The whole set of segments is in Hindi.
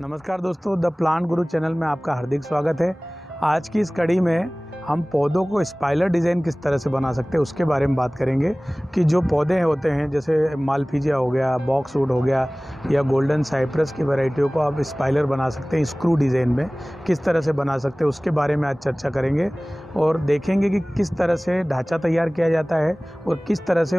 नमस्कार दोस्तों, द प्लांट गुरु चैनल में आपका हार्दिक स्वागत है। आज की इस कड़ी में हम पौधों को स्पाइलर डिज़ाइन किस तरह से बना सकते हैं, उसके बारे में बात करेंगे कि जो पौधे होते हैं, जैसे मालफीजिया हो गया बॉक्सवुड हो गया, या गोल्डन साइप्रस की वैरायटियों को आप स्पाइलर बना सकते हैं, स्क्रू डिज़ाइन में किस तरह से बना सकते हैं, उसके बारे में आज चर्चा करेंगे और देखेंगे कि किस तरह से ढांचा तैयार किया जाता है और किस तरह से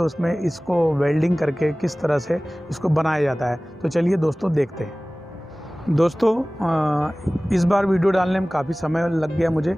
उसमें इसको वेल्डिंग करके किस तरह से इसको बनाया जाता है। तो चलिए दोस्तों, देखते हैं। दोस्तों इस बार वीडियो डालने में काफ़ी समय लग गया मुझे।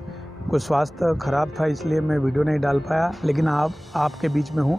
कुछ स्वास्थ्य ख़राब था, इसलिए मैं वीडियो नहीं डाल पाया, लेकिन आप, आपके बीच में हूँ।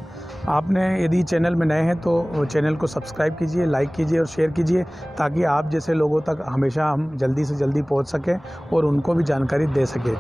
आपने यदि चैनल में नए हैं तो चैनल को सब्सक्राइब कीजिए, लाइक कीजिए और शेयर कीजिए, ताकि आप जैसे लोगों तक हमेशा हम जल्दी से जल्दी पहुँच सकें और उनको भी जानकारी दे सकें।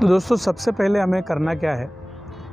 तो दोस्तों, सबसे पहले हमें करना क्या है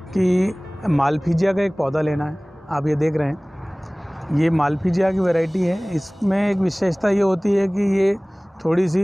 कि मालफीजिया का एक पौधा लेना है। आप ये देख रहे हैं ये मालपीजिया की वैरायटी है। इसमें एक विशेषता ये होती है कि ये थोड़ी सी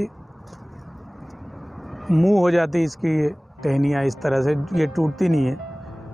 मुँह हो जाती है इसकी, ये टहनियाँ इस तरह से, ये टूटती नहीं है।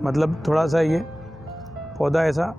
मतलब थोड़ा सा ये पौधा ऐसा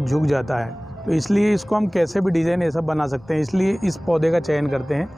झुक जाता है। तो इसलिए इसको हम कैसे भी डिज़ाइन ऐसा बना सकते हैं। इसलिए इस पौधे का चयन करते हैं।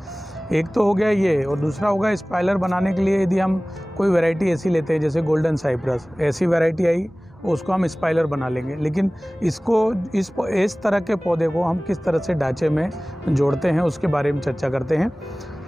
एक तो हो गया ये और दूसरा होगा स्पाइलर बनाने के लिए यदि हम कोई वैरायटी ऐसी लेते हैं, जैसे गोल्डन साइप्रस। ऐसी वैरायटी आई उसको हम स्पाइलर बना लेंगे। लेकिन इसको, इस इस तरह के पौधे को हम किस तरह से ढांचे में जोड़ते हैं, उसके बारे में चर्चा करते हैं।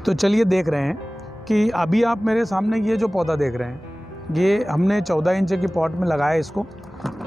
तो चलिए देख रहे हैं कि अभी आप मेरे सामने ये जो पौधा देख रहे हैं, ये हमने 14 इंच के पॉट में लगाया इसको।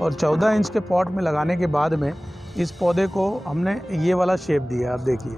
और 14 इंच के पॉट में लगाने के बाद में इस पौधे को हमने ये वाला शेप दिया आप देखिए।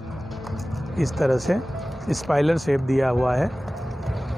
इस तरह से स्पाइलर शेप दिया हुआ है।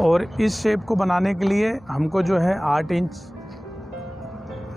और इस शेप को बनाने के लिए हमको जो है आठ इंच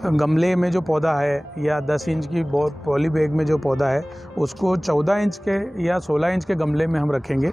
गमले में जो पौधा है या 10 इंच की पॉली बैग में जो पौधा है, उसको 14 इंच के या 16 इंच के गमले में हम रखेंगे।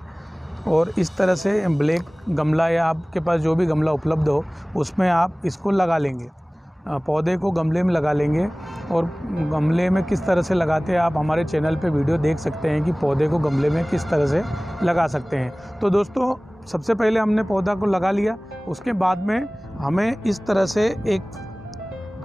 और इस तरह से ब्लैक गमला या आपके पास जो भी गमला उपलब्ध हो, उसमें आप इसको लगा लेंगे। पौधे को गमले में लगा लेंगे। और गमले में किस तरह से लगाते हैं, आप हमारे चैनल पे वीडियो देख सकते हैं कि पौधे को गमले में किस तरह से लगा सकते हैं। तो दोस्तों, सबसे पहले हमने पौधा को लगा लिया। उसके बाद में हमें इस तरह से एक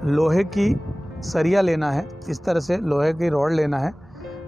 लोहे की सरिया लेना है, इस तरह से लोहे की रॉड लेना है।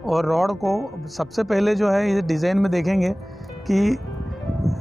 और रॉड को सबसे पहले जो है, इस डिज़ाइन में देखेंगे कि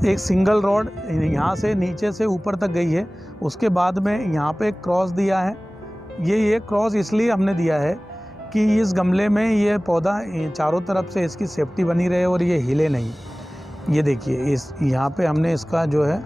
एक सिंगल रॉड यहाँ से नीचे से ऊपर तक गई है। उसके बाद में यहाँ पे एक क्रॉस दिया है। ये ये क्रॉस इसलिए हमने दिया है कि इस गमले में ये पौधा चारों तरफ़ से इसकी सेफ्टी बनी रहे और ये हिले नहीं। ये देखिए, इस, यहाँ पे हमने इसका जो है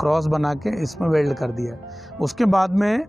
क्रॉस बना के इसमें वेल्ड कर दिया उसके बाद में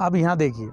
अब यहाँ देखिए।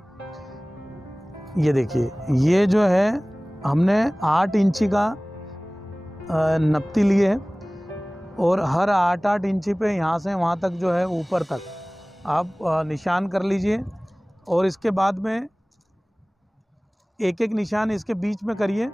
ये देखिए, ये जो है, हमने आठ इंची का नपती लिए है और हर आठ आठ इंची पे यहाँ से वहाँ तक जो है ऊपर तक। आप निशान कर लीजिए और इसके बाद में एक एक निशान इसके बीच में करिए।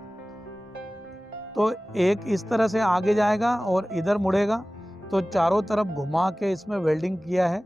तो एक इस तरह से आगे जाएगा और इधर मुड़ेगा। तो चारों तरफ़ घुमा के इसमें वेल्डिंग किया है।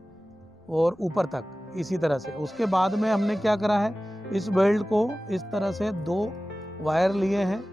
और ऊपर तक, इसी तरह से। उसके बाद में हमने क्या करा है? इस वेल्ड को इस तरह से दो वायर लिए हैं,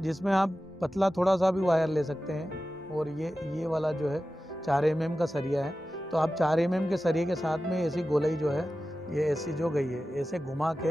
जिसमें आप पतला थोड़ा सा भी वायर ले सकते हैं। और ये ये वाला जो है, चार एम का सरिया है। तो आप चार एम के सरिये के साथ में ऐसी गोलाई जो है, ये ऐसी जो गई है, ऐसे घुमा के,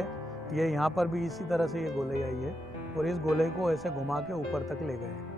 ये यहाँ पर भी इसी तरह से ये गोलाई आई है और इस गोलाई को ऐसे घुमा के ऊपर तक ले गए हैं।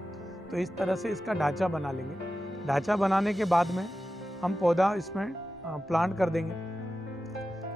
तो इस तरह से इसका ढांचा बना लेंगे। ढांचा बनाने के बाद में हम पौधा इसमें प्लांट कर देंगे।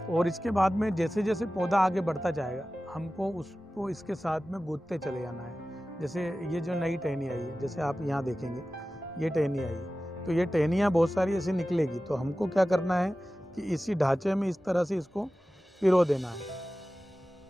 और इसके बाद में जैसे जैसे पौधा आगे बढ़ता जाएगा, हमको उसको इसके साथ में गूदते चले जाना है। जैसे ये जो नई टहनी आई है, जैसे आप यहाँ देखेंगे, ये टहनी आई है। तो ये टहनियाँ बहुत सारी ऐसी निकलेगी तो हमको क्या करना है कि इसी ढांचे में इस तरह से इसको पिरो देना है।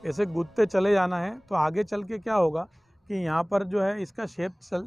ऐसे गूदते चले जाना है तो आगे चल के क्या होगा कि यहाँ पर जो है इसका शेप चल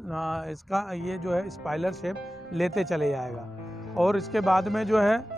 इसका ये जो है स्पाइलर शेप लेते चले जाएगा। और इसके बाद में जो है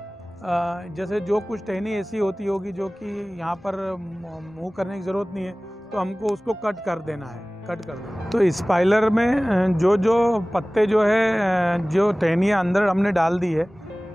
जैसे जो कुछ टहनी ऐसी होती होगी जो कि यहाँ पर मुँह करने की ज़रूरत नहीं है तो हमको उसको कट कर देना है, कट कर देना तो स्पाइलर में जो जो पत्ते जो है जो टहनियाँ अंदर हमने डाल दी है,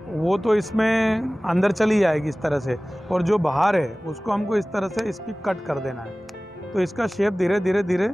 वो तो इसमें अंदर चली जाएगी इस तरह से, और जो बाहर है, उसको हमको इस तरह से इसकी कट कर देना है। तो इसका शेप धीरे धीरे धीरे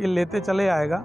ये लेते चले आएगा।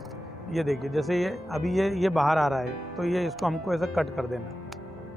ये देखिए, जैसे ये, अभी ये ये बाहर आ रहा है तो ये इसको हमको ऐसा कट कर देना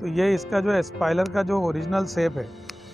तो ये इसका जो स्पाइलर का जो ओरिजिनल शेप है,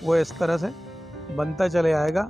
वो इस तरह से बनता चले आएगा।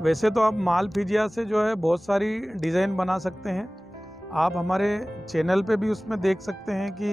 वैसे तो आप माल फिजिया से जो है, बहुत सारी डिज़ाइन बना सकते हैं। आप हमारे चैनल पे भी उसमें देख सकते हैं कि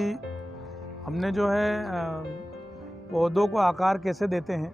हमने जो है पौधों को आकार कैसे देते हैं।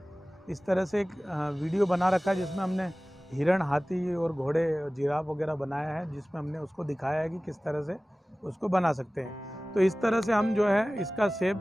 इस तरह से एक वीडियो बना रखा है जिसमें हमने हिरण, हाथी और घोड़े, जिराफ वगैरह बनाया है, जिसमें हमने उसको दिखाया है कि किस तरह से उसको बना सकते हैं। तो इस तरह से हम जो है इसका शेप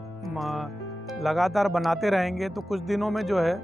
लगातार बनाते रहेंगे। तो कुछ दिनों में जो है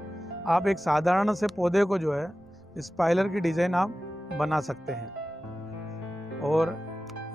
आप एक साधारण से पौधे को जो है स्पाइलर की डिज़ाइन आप बना सकते हैं। और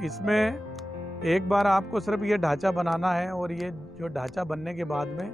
इसमें एक बार आपको सिर्फ़ ये ढांचा बनाना है और ये जो ढांचा बनने के बाद में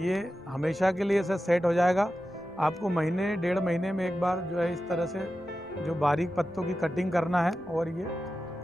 ये हमेशा के लिए से सेट हो जाएगा। आपको महीने, डेढ़ महीने में एक बार जो है इस तरह से जो बारीक पत्तों की कटिंग करना है और ये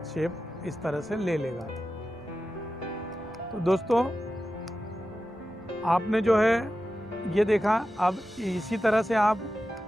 शेप इस तरह से ले लेगा। तो दोस्तों, आपने जो है ये देखा, अब इसी तरह से आप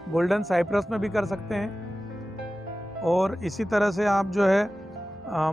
गोल्डन साइप्रस में भी कर सकते हैं और इसी तरह से आप जो है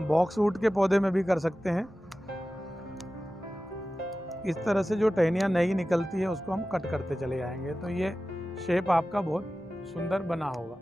बॉक्स वुड के पौधे में भी कर सकते हैं। इस तरह से जो टहनियाँ नई निकलती है, उसको हम कट करते चले जाएँगे तो ये शेप आपका बहुत सुंदर बना होगा।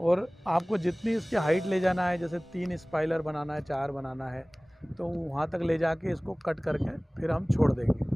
और आपको जितनी इसकी हाइट ले जाना है, जैसे तीन स्पाइलर बनाना है, चार बनाना है तो वहाँ तक ले जाके इसको कट करके फिर हम छोड़ देंगे।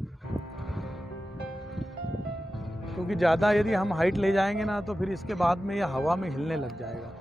क्योंकि ज़्यादा यदि हम हाइट ले जाएँगे ना तो फिर इसके बाद में यह हवा में हिलने लग जाएगा।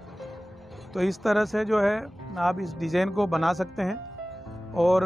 तो इस तरह से जो है, आप इस डिज़ाइन को बना सकते हैं और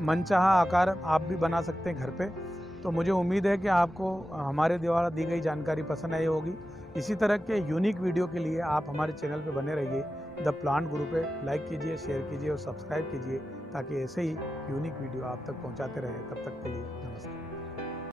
मनचाहा आकार आप भी बना सकते हैं घर पे। तो मुझे उम्मीद है कि आपको हमारे द्वारा दी गई जानकारी पसंद आई होगी। इसी तरह के यूनिक वीडियो के लिए आप हमारे चैनल पर बने रहिए। द प्लांट ग्रुप पे लाइक कीजिए शेयर कीजिए और सब्सक्राइब कीजिए ताकि ऐसे ही यूनिक वीडियो आप तक पहुंचाते रहें। तब तक के लिए